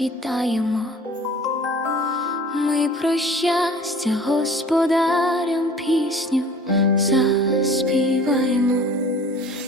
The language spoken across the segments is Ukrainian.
вітаємо. Ми про щастя господарям пісню заспіваємо.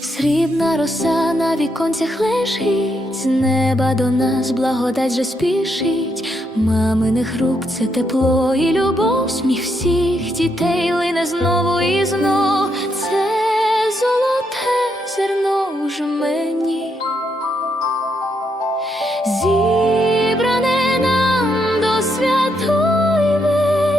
Срібна роса на віконцях лежить, з неба до нас благодать же спішить. Маминих рук це тепло і любов, сміх всіх дітей лине знову і знов. Це золоте зерно в жмені.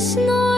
Небесною.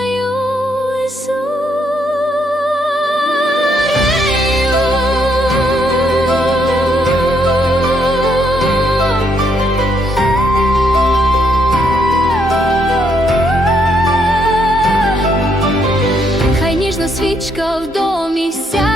Хай ніжна свічка в домі сяє,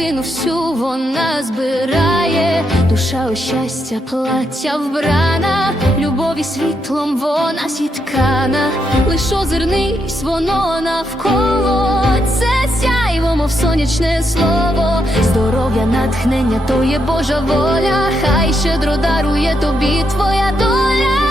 родину всю вона збирає, душа у щастя, плаття вбрана, любові світлом вона сіткана, лиш озирнись воно навколо, це сяйво, мов сонячне слово, здоров'я, натхнення, то є Божа воля, хай щедро дарує тобі твоя доля.